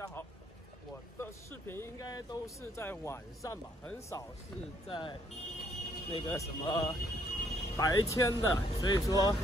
大家好，我的视频应该都是在晚上吧，很少是在那个什么白天的，所以说，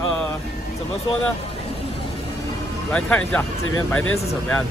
呃，怎么说呢？来看一下这边白天是什么样子。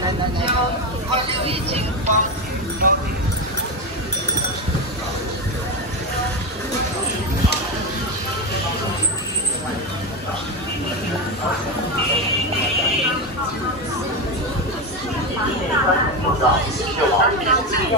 六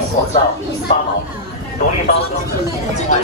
毛，到八毛，独立包装另外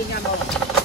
一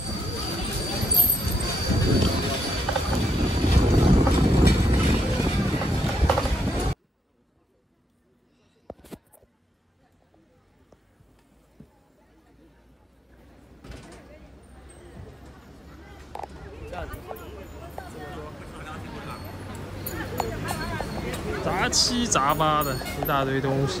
杂七杂八的一大堆东西。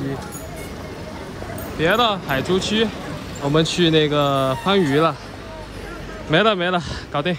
别的海珠区，我们去那个番禺了，没了没了，搞定。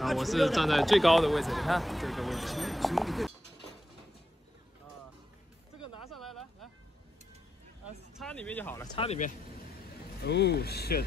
啊，我是站在最高的位置，你看这个位置。啊，这个拿上来，来来，啊，插里面就好了，插里面。哦，shit！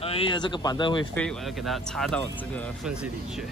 哎呀，这个板凳会飞，我要给它插到这个缝隙里去。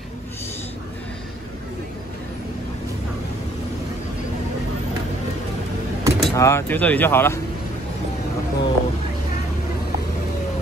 好，就这里就好了。然后，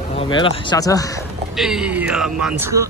然后没了，下车。哎呀，满车。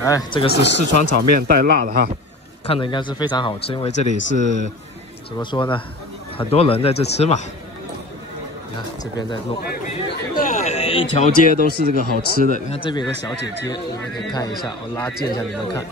哎，这个是四川炒面，带辣的哈，看着应该是非常好吃，因为这里是怎么说呢，很多人在这吃嘛。你看这边在弄，一条街都是这个好吃的。你看这边有个小姐姐，你们可以看一下，我拉近一下你们看，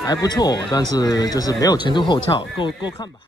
还不错，但是就是没有前凸后翘，够够看吧。